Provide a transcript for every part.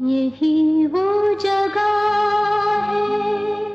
यही वो जगह है।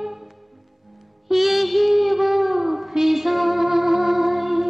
यही वो फिजाएँ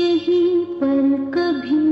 यही पर कभी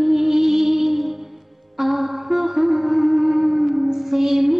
आप हमसे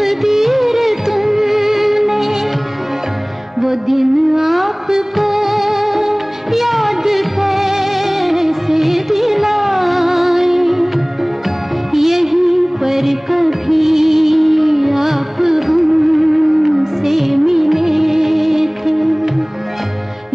तकदीर तुमने, वो दिन आपको याद कैसे दिलाए। यहीं पर कभी आप हमसे मिले थे।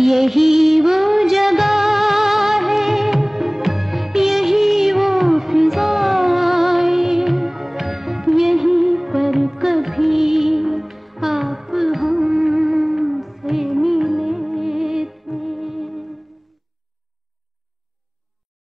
यही वो